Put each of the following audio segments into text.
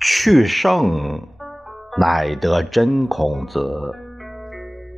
去圣乃得真孔子。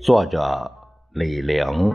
作者李陵，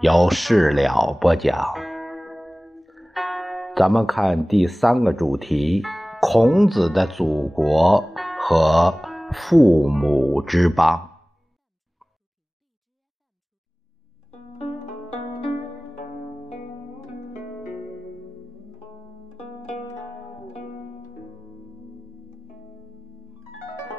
由事了播讲。咱们看第三个主题：孔子的祖国和父母之邦。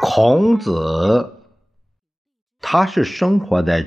孔子，他是生活在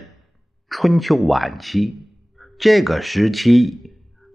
春秋晚期，这个时期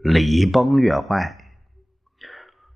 礼崩乐坏，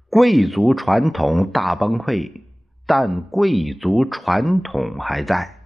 贵族传统大崩溃，但贵族传统还在。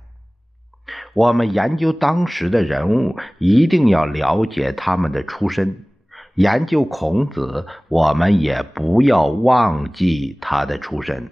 我们研究当时的人物，一定要了解他们的出身。研究孔子，我们也不要忘记他的出身。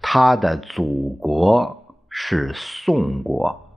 他的祖国是宋国，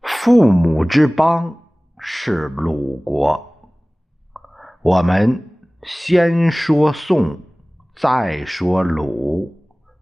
父母之邦是鲁国。我们先说宋，再说鲁，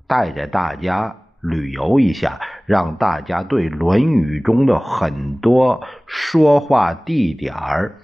带着大家旅游一下，让大家对《论语》中的很多说话地点儿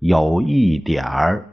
有一点儿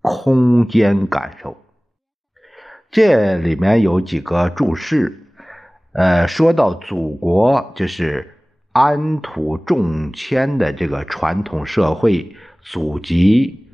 空间感受。这里面有几个注释，呃，说到祖国，就是安土重迁的这个传统社会，祖籍、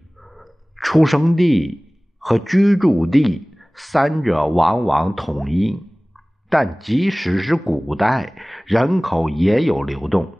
出生地和居住地三者往往统一，但即使是古代，人口也有流动。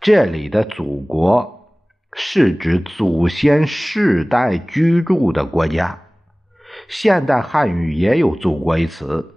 这里的祖国是指祖先世代居住的国家。现代汉语也有“祖国”一词，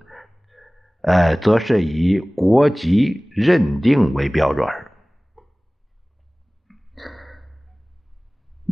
呃，则是以国籍认定为标准。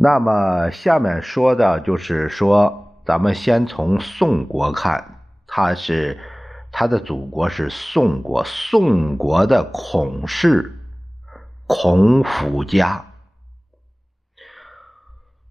那么下面说的就是说，咱们先从宋国看，他是他的祖国是宋国，宋国的孔氏，孔府家，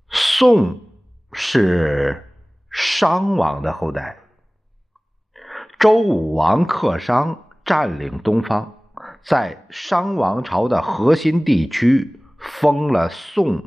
宋是。商王的后代，周武王克商，占领东方，在商王朝的核心地区封了宋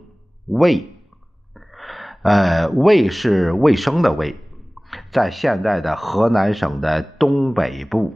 魏。呃，魏是卫生的魏，在现在的河南省的东北部。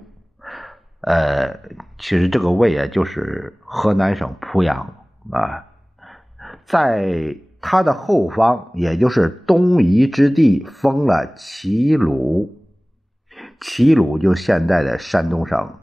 呃，其实这个魏啊，就是河南省濮阳啊，在。他的后方，也就是东夷之地，封了齐鲁。齐鲁就现在的山东省。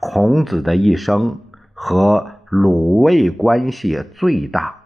孔子的一生和鲁卫关系最大。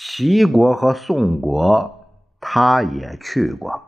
齐国和宋国，他也去过。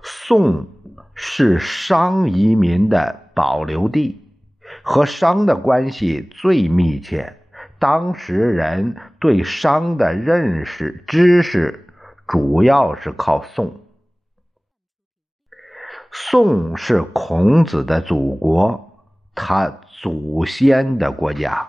宋是商移民的保留地，和商的关系最密切。当时人对商的认识、知识，主要是靠宋。宋是孔子的祖国，他祖先的国家。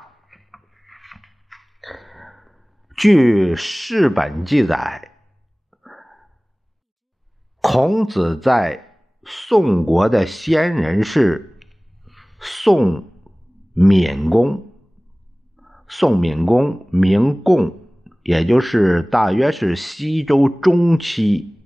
据《世本》记载，孔子在宋国的先人是宋闵公。宋闵公名贡，也就是大约是西周中期。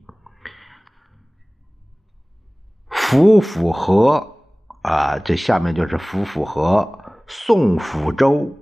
府府河啊，这下面就是府府河。宋府周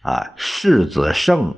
啊，世子胜，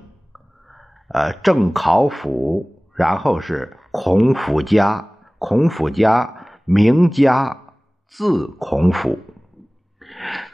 呃，郑考府，然后是孔府家。孔府家名家，字孔府。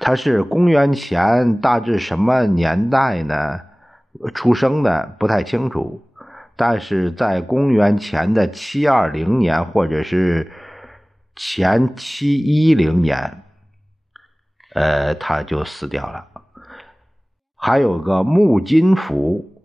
他是公元前大致什么年代呢？出生的不太清楚，但是在公元前的七二零年或者是前七一零年，呃，他就死掉了。还有个木金府，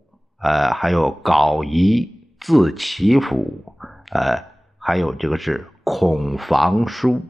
呃，还有镐夷，字祈甫，呃，还有这个是孔房书。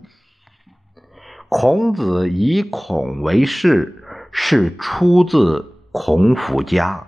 孔子以孔为氏，是出自孔府家。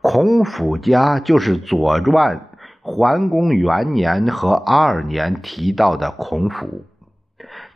孔府家就是《左传》桓公元年和二年提到的孔府，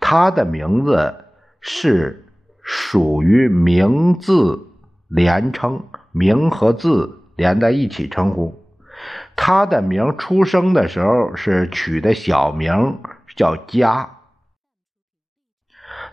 他的名字是属于名字连称，名和字连在一起称呼。他的名出生的时候是取的小名叫家。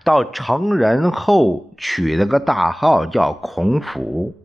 到成人后取了个大号叫孔府，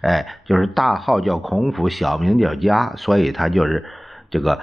哎，就是大号叫孔府，小名叫家，所以他就是这个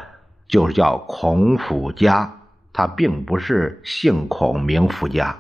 就是叫孔府家，他并不是姓孔名府家。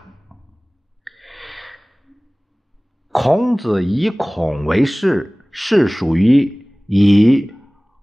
孔子以孔为氏，是属于以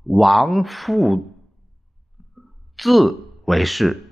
王父字为氏。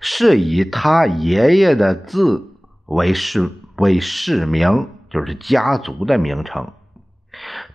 是以他爷爷的字为氏为氏名，就是家族的名称。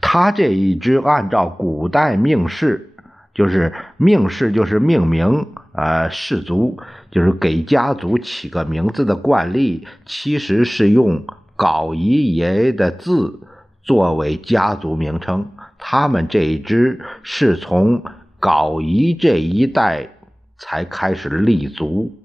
他这一支按照古代命氏，就是命氏，就是命名呃氏族，就是给家族起个名字的惯例，其实是用郜夷爷爷的字作为家族名称。他们这一支是从郜夷这一代才开始立足。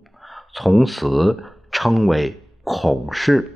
从此称为孔氏。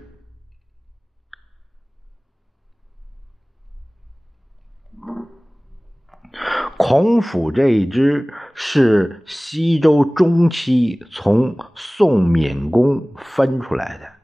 孔府这一支是西周中期从宋闵公分出来的，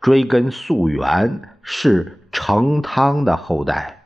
追根溯源是成汤的后代。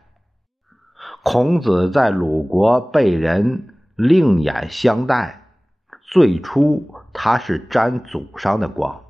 孔子在鲁国被人另眼相待，最初。他是沾祖上的光。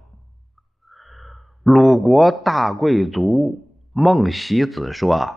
鲁国大贵族孟喜子说：“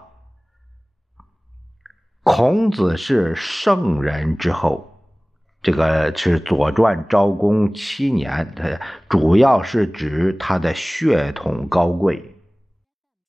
孔子是圣人之后。”这个是《左传》昭公七年，他主要是指他的血统高贵。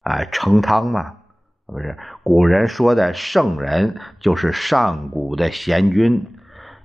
啊，成汤嘛，不是古人说的圣人，就是上古的贤君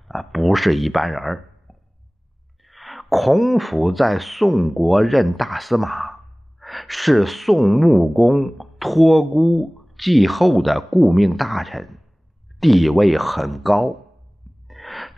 啊，不是一般人儿。孔府在宋国任大司马，是宋穆公托孤继后的顾命大臣，地位很高。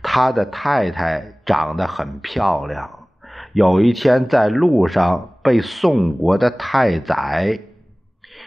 他的太太长得很漂亮，有一天在路上被宋国的太宰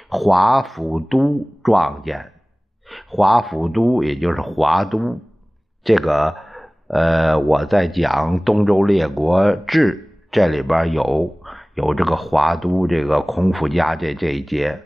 华府都撞见。华府都也就是华都，这个。呃，我在讲《东周列国志》，这里边有有这个华都这个孔府家这这一节，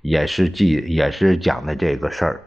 也是记也是讲的这个事儿，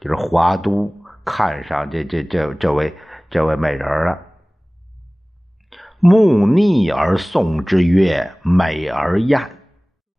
就是华都看上这这这这位这位美人了，慕逆而颂之曰：“美而艳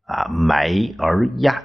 啊，美而艳。”《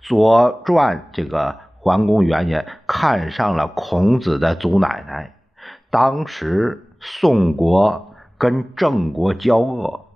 左传》这个。桓公元年，看上了孔子的祖奶奶。当时宋国跟郑国交恶，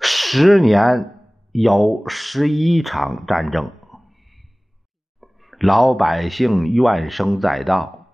十年有十一场战争，老百姓怨声载道。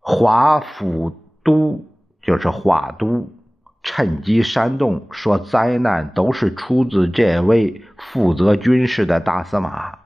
华府都就是华都。趁机煽动，说灾难都是出自这位负责军事的大司马，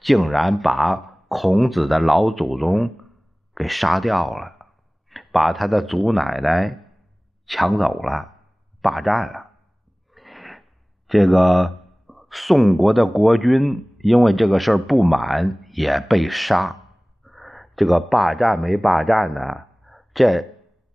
竟然把孔子的老祖宗给杀掉了，把他的祖奶奶抢走了，霸占了。这个宋国的国君因为这个事儿不满，也被杀。这个霸占没霸占呢？这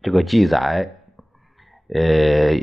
这个记载。呃，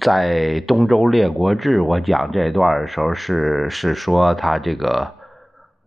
在《东周列国志》我讲这段的时候，是是说他这个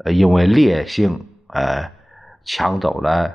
因为烈性，呃，抢走了，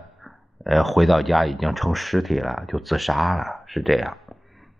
呃，回到家已经成尸体了，就自杀了，是这样，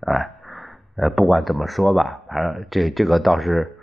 啊，呃，不管怎么说吧，反正这这个倒是，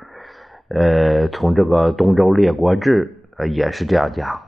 呃，从这个《东周列国志》呃也是这样讲。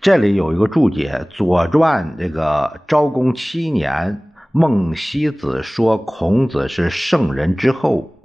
这里有一个注解，《左传》这个昭公七年，孟西子说孔子是圣人之后，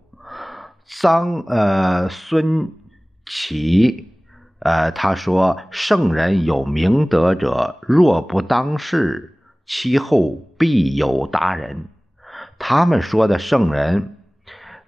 臧呃孙齐呃他说：“圣人有明德者，若不当世，其后必有达人。”他们说的圣人，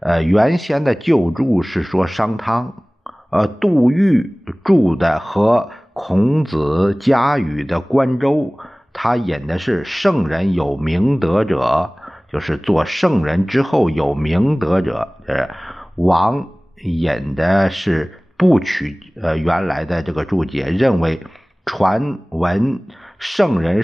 呃，原先的旧注是说商汤，呃，杜预住的和孔子家语的关周，他引的是圣人有明德者。就是做圣人之后有明德者，呃，王引的是不取呃原来的这个注解，认为传闻圣人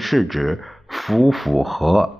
是指夫妇和，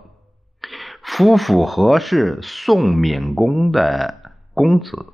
夫妇和是宋闵公的公子，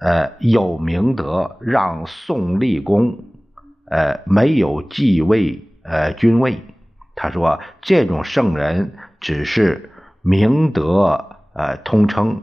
呃，有明德，让宋立功，呃，没有继位呃君位。他说这种圣人。只是明德，呃，通称，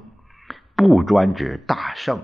不专指大圣，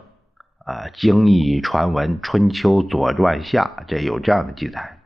啊，经义传闻，《春秋》《左传》下，这有这样的记载。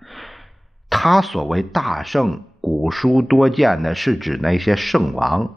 他所谓大圣，古书多见的是指那些圣王。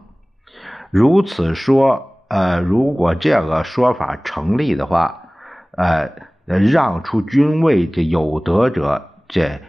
如此说，呃，如果这个说法成立的话，呃，让出君位这有德者，这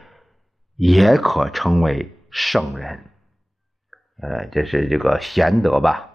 也可称为圣人。呃，这是这个贤德吧？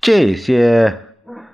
这些，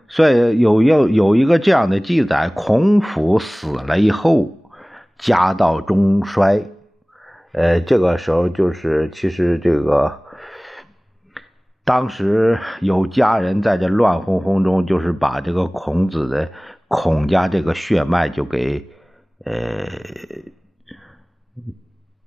所以有有有一个这样的记载：孔府死了以后，家道中衰。呃，这个时候就是其实这个当时有家人在这乱哄哄中，就是把这个孔子的孔家这个血脉就给呃。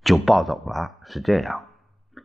就抱走了，是这样。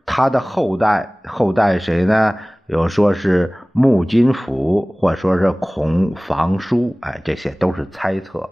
他的后代后代谁呢？有说是穆金福，或说是孔房叔，哎，这些都是猜测。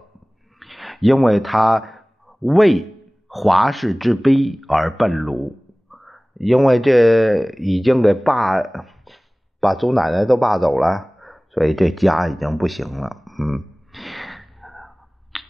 因为他为华氏之悲而奔鲁，因为这已经给霸把祖奶奶都霸走了，所以这家已经不行了。嗯，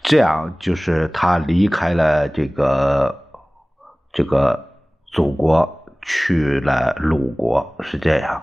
这样就是他离开了这个。这个祖国去了鲁国是这样，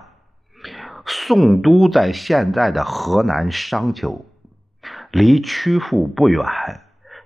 宋都在现在的河南商丘，离曲阜不远。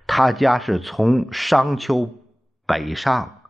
他家是从商丘北上，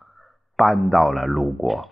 搬到了鲁国。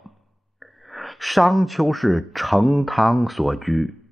商丘是成汤所居，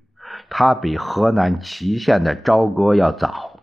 他比河南淇县的朝歌要早，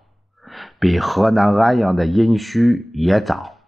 比河南安阳的殷墟也早。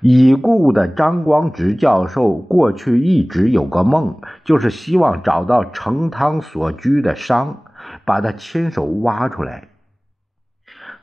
已故的张光直教授过去一直有个梦，就是希望找到成汤所居的商，把他亲手挖出来。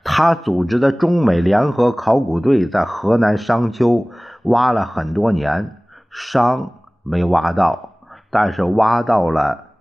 他组织的中美联合考古队在河南商丘挖了很多年，商没挖到，但是挖到了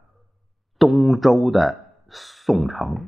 东周的宋城。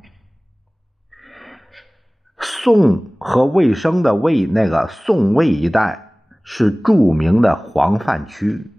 宋和魏生的魏，那个宋魏一带是著名的黄泛区，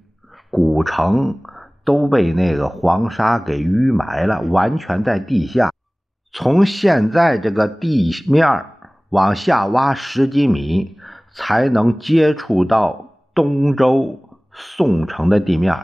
古城都被那个黄沙给淤埋了，完全在地下。从现在这个地面往下挖十几米，才能接触到东周宋城的地面。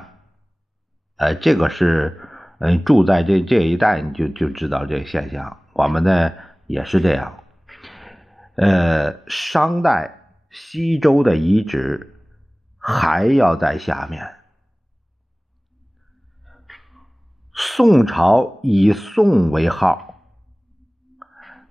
呃，这个是，嗯，住在这这一带，你就就知道这个现象。我们呢也是这样。呃，商代西周的遗址还要在下面。宋朝以宋为号，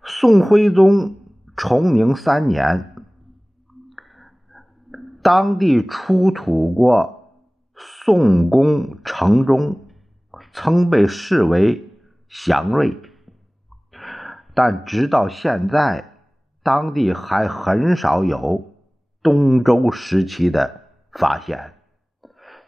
宋徽宗崇宁三年，当地出土过宋宫城中，曾被视为祥瑞，但直到现在。当地还很少有东周时期的发现，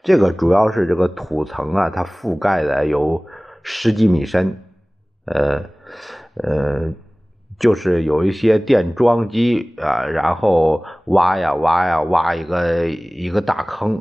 这个主要是这个土层啊，它覆盖的有十几米深，呃呃，就是有一些电桩机啊，然后挖呀挖呀挖一个一个大坑，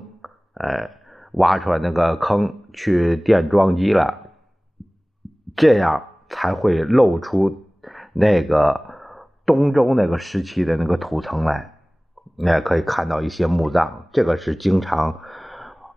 呃，挖出来那个坑去电桩机了，这样才会露出那个。东周那个时期的那个土层来，你也可以看到一些墓葬，这个是经常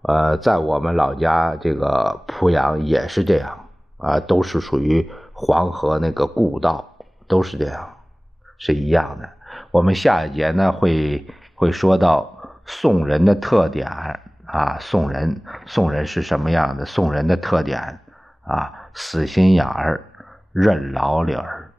呃，在我们老家这个濮阳也是这样啊，都是属于黄河那个故道，都是这样，是一样的。我们下一节呢会会说到宋人的特点啊，宋人宋人是什么样的？宋人的特点啊，死心眼儿，认老理儿，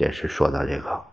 这是说到这个。